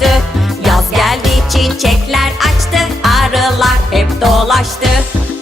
dolaştı Yaz geldi çiçekler açtı. Arılar hep dolaştı.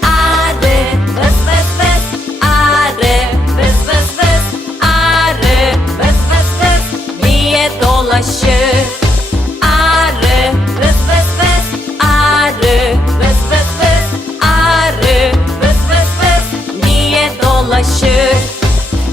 Arı vız vız vız. Arı vız vız vız. Arı vız vız vız. Diye dolaşır? Arı vız vız vız. Arı vız vız vız. Arı vız vız vız. Diye dolaşır?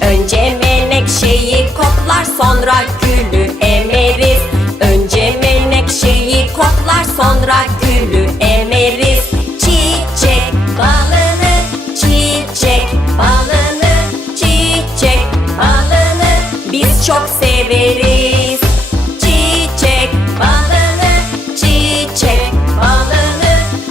Önce menekşeyi koklar sonra gülü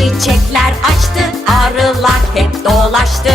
çiçekler açtı Arılar hep dolaştı.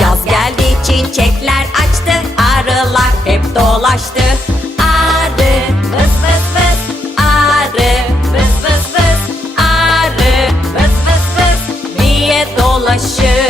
Yaz geldi çiçekler açtı Arılar hep dolaştı. Arı vız vız vız. Arı vız vız vız. Arı vız vız vız. Diye dolaşır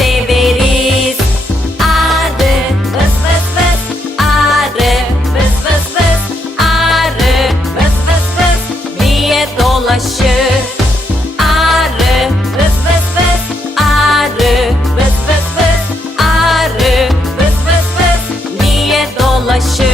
dolaşır